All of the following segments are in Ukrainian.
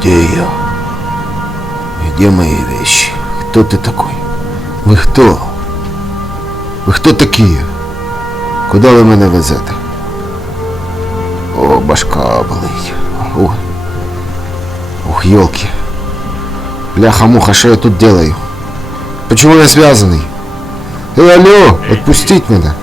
Где я? Где мои вещи? Кто ты такой? Ви хто? Ви хто такі? Куди ви мене везете? О, башка болить. Ух, Ух, елки. Бляха-муха, что я тут делаю? Почему я связанный? Эй, алло, отпустить меня.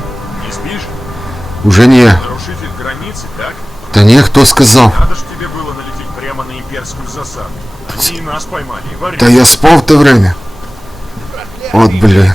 Не спишь? Уже не. Нарушитель границы, так? Да не, кто сказал? Надо прямо на имперскую засаду. Они и нас поймали, и варили. Да я спал в то время. От, блин.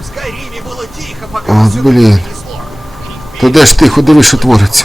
В Скайриме было тихо, пока От, вас сюда блин. не принесло. То де ж тихо, диви, що твориться.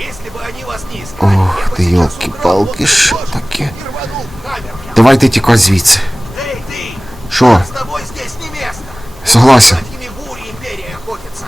Если бы они вас не искали, Ох я бы ти, сейчас ёлки-палки, украл вот що эту кошку таке? и рванул в камеру. Давайте тікай звідси. Эй, ты! Що? С тобой здесь не место. Согласен. За этими бури империя охотится.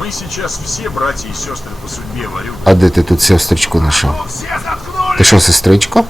Мы сейчас все братья и сестры по судьбе варю. А де ти тут сестричку знайшов? Ну, все заткнулись. Ти що, сестричка?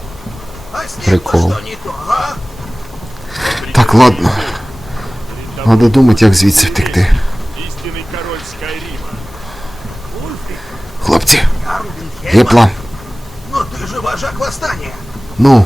А с ним прикол. что не то, а? Так, ладно. Надо думати, як звідси втекти. Истинный король Скайрима. Хлопці, Я Рубин є план. Но ты же вожак восстания. Ну,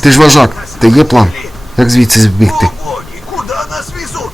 ти ж вожак, ти є план. Як звідси збігти? О, боги, куда нас везут?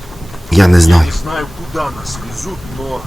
Я не Не знаю. знаю, куда нас везут, но...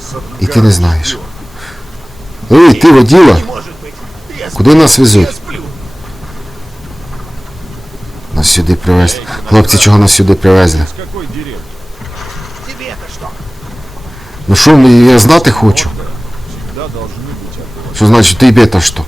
с И ты Адгара не знаешь. идёт. Ей, ти воділа? Куди нас сплю, везуть? Я сплю. Нас сюди привезли. Хлопці, чого нас сюди привезли? Какой деревни? Тебе-то что? Ну що, мені- я знати хочу. Всегда должны быть огонь. Що значить тобі то що?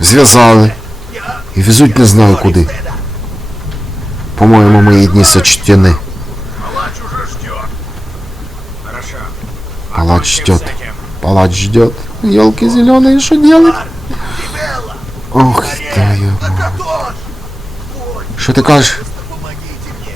Зв'язали. Я... І везуть не знаю куди. Стеда. По-моєму, мої дні сочтені. Палач уже ждет. Хорошо. Палач Покончим ждет. с этим. Палач ждет. Елки зеленые, что делать? Бар, Тибелла, Ох, Аре, твою. Накатош. Ой, Що ти кажеш? просто помогите мне.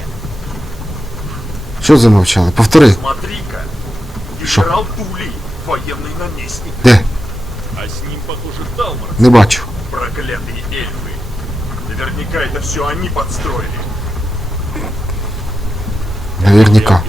Що замовчали? Повтори. Смотри-ка. Шо? Генерал Тулей, военный наместник. Де? А с ним, похоже, Талмар. Не бачу. Проклятые эльфы. Наверняка это все они подстроили. Наверняка.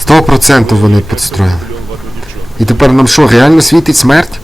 Сто процентів вони підстроїли. Влюблен в одну девчонку. І тепер нам що, реально світить смерть?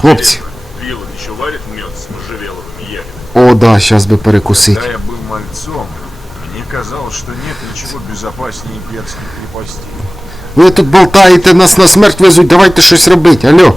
Хлопці. О, да, сейчас би перекусити. Когда я был мальцом, мне казалось, что нет ничего безопаснее имперских крепостей. Ви тут болтаєте, нас на смерть везуть, давайте щось робити. Алло.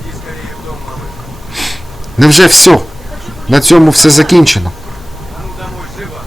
Иди скорее в дом, малыш. Невже все? На цьому все закінчено. А ну домой, живо.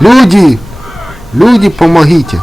Люди! Люди, помогите.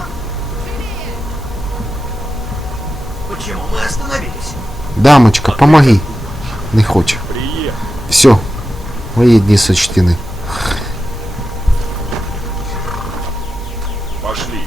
Почему мы остановились? Дамочка, помоги. Не хоче. Приехал. Все. Мої дні сочтені. Пошли.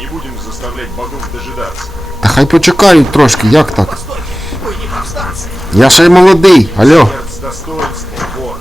Не будем заставлять богов дожидаться. Та хай почекають трошки, як так? Постойте, вы не повстанцы. Я ще й молодий, алло. Смерть с достоинством, вон.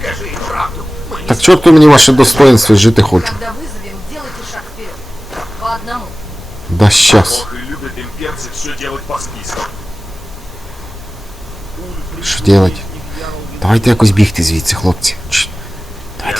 Скажи им правду. Мы не Так чорту мені ваше достоинство жити хочу. Когда вызовем, делайте шаг вперед. По одному. Да щас. Ох, и любят имперцы все делать по списку. Що делать? Давайте якось бігти звідси, хлопці. Чш.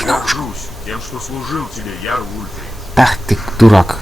Я горжусь тем, что служил тебе, Яр Вульфрид. Та ти дурак.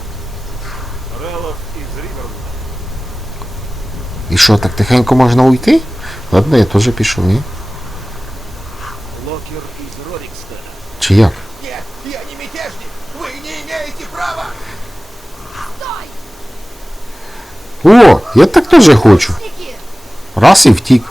Релов из Ривервуда. І що, так тихенько можна уйти? Ладно, я теж пішов, ні? Локер из Рорикстона. Чи як? Нет, я не мятежник. Вы не имеете права. О, я так теж хочу. Ники! Раз і втік.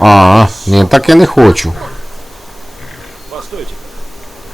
А, ні, так я не хочу. Постойте.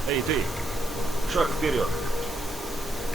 Эй, ты. Шаг вперед.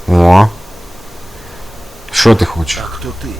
О. Що ти хочеш? А кто ты?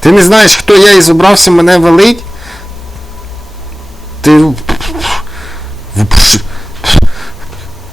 Ти не знаєш, хто я і зібрався мене велить? Ти.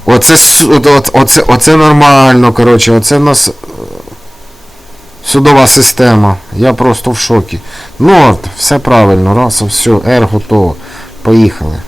Оце, с- от- от- оце, оце нормально, коротше, оце в нас е, судова система. Я просто в шокі. Ну все правильно, раз, все, R готово. Поїхали.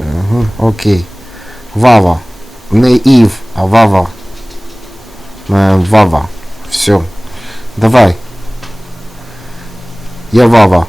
Угу, окей. Вава. Не Ів, а Вава. Е, Вава. Все. Давай. Я Вава.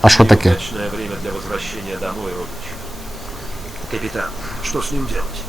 А що таке? Время для возвращения домой, Родич. Капитан, что с ним делать?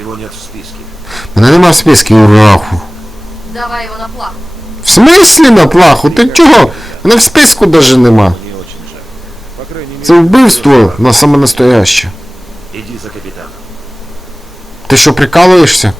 Его нет в списке. Мене нема в списку, ураху. Давай его на плаху. В смислі на плаху? Ти чого? Мене в списку даже нема. Це вбивство на саме настояще. Иди за капитаном. Ти що, прикалуєшся?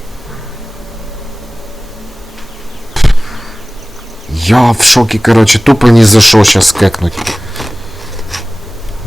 Я в шокі, короче, тупо ні за що щас скекнуть.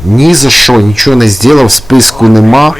Ні за що, нічого не зробив, списку нема.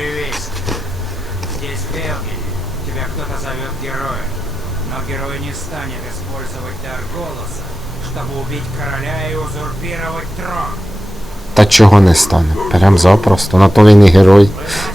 Та чого не стане. Прям запросто. На то він і герой.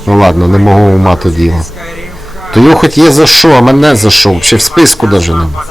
Ну ладно, не можу мати діло. То його хоч є за що, а мене за що? Ще в списку даже нема.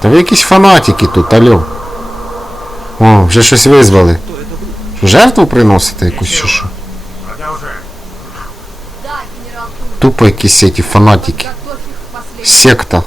Та ви якісь фанатики тут, алло. О, вже щось визвали. Жертву приносите якусь чи що? Тупо якісь ці фанатики. Секта.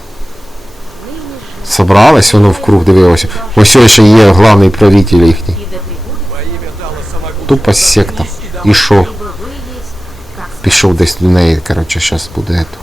Ныне же Собрались, воно в круг дивилося. Ось ось ще є главний правитель їхній. и да пребудет Тупо секта. І що? чтобы вы есть, как Пішов десь до неї, коротше, зараз буде ето.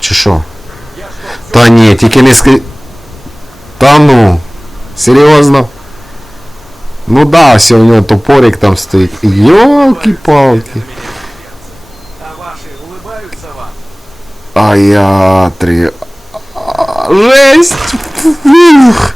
Чи що? Та ні, тільки не скри... Та ну. Серйозно? Ну да, ось у нього топорик там стоїть. Йолки-палки. А ваши улыбаются вам? А я три. Жесть! Фух.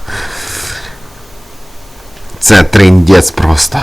Це триндець просто.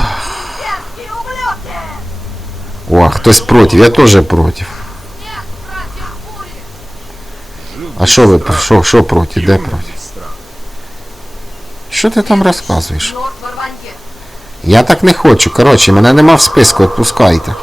О, хтось проти, я теж проти. А що ви, що, що проти, де проти? Що ти там розказуєш? Я так не хочу. Коротше, мене нема в списку, відпускайте.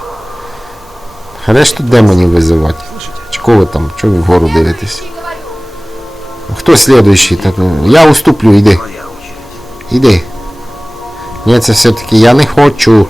Решту демонів визивати. Чи кого ви там? Чого ви вгору дивитесь? Хто слідуючий? Так, ну, Я уступлю, очередь. Іди. Ні, це все-таки я не хочу.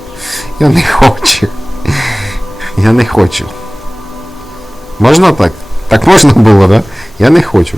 Я не хочу. Я не хочу. Можна так? Так можна було, да? Я не хочу.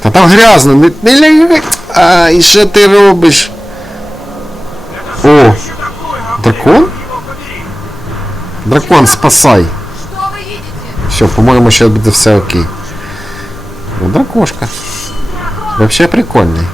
Та там грязно. А, і що ти робиш? О! Дракон? Дракон, спасай. Все, по-моєму, зараз буде все окей. Ну, дракошка. Вообще прикольний.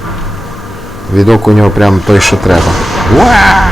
Відок у нього прям той, що треба. Уа!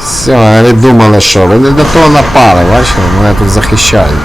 Все, ви думали, що ви до того напали, бачили? Мене тут захищають.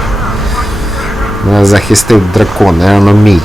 Мене захистив дракон, наверно, мій.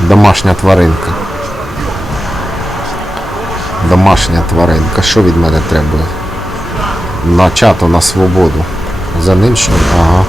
Домашня тваринка. Домашня тваринка. Що від мене треба? На чату на свободу. За ним що? Ага.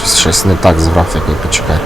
Щось, щось не так з графікою, почекай.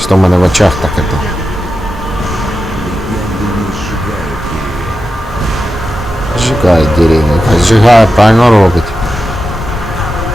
Що в мене в очах так это. Зжигає деревню. Хай зжигає, правильно робить.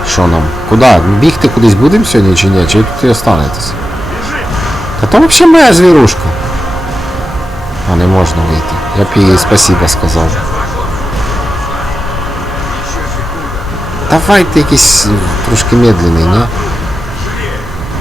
Що нам? Куди? Бігти кудись будемо сьогодні чи ні? Чи тут і останетесь? Та то взагалі моя звірушка. А не можна вийти. Я б їй спасибо сказав. Давай ти якийсь трошки медленний, ні?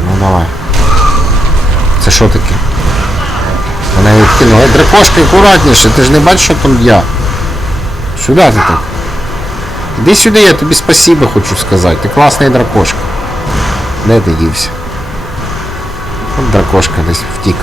Ну давай. Це що таке? Вона відкинула. Дракошка, акуратніше, ти ж не бачиш, що там я. Сюди ти так. Іди сюди, я тобі спасибо хочу сказати. Ти класний дракошка. Де ти дівся? От дракошка десь втік.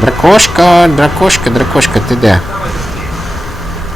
Дракошка, дракошка, дракошка, ти де?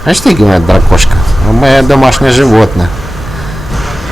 Таке моя дракошка? Ну, Моє домашнє.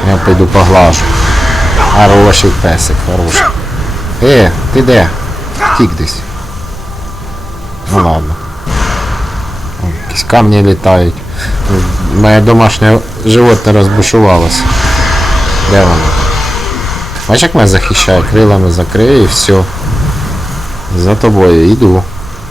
Я пойду поглажу. Хороший песик, хороший. Е, ти де? Втік десь. Ну ладно. Якісь камні літають. Моє домашнє животне розбушувалося. Де воно? Бачиш, як мене захищає, крилами закриє і все. За тобою йду.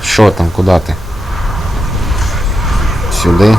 Що там, куди ти? Сюди.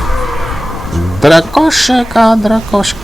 Дракошика, дракошка.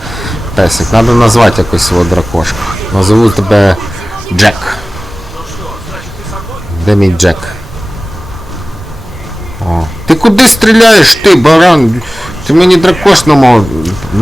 Песик, треба назвати якось свого дракошка. Назову тебе Джек. Де мій Джек? О. Ти куди стріляєш ти, баран? Ти мені дракош намов.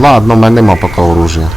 Ладно, в мене нема поки оружия.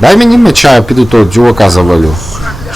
Дай мені меча, я піду того чувака завалю.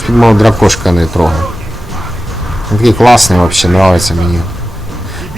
Щоб мого дракошка не трогав. Він такий класний взагалі, нравиться мені.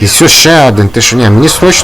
І все ще один, ти що ні, мені срочно